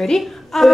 Ready? I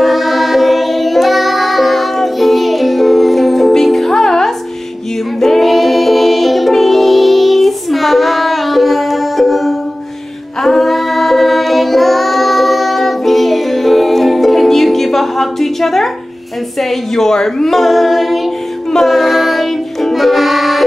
love you. Because you make me smile. I love you. Can you give a hug to each other and say, You're mine, mine, mine.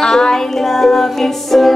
I love you so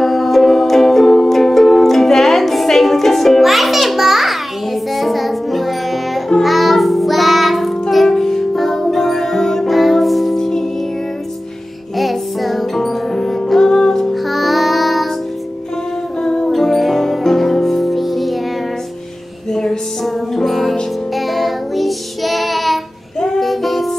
so much that we share.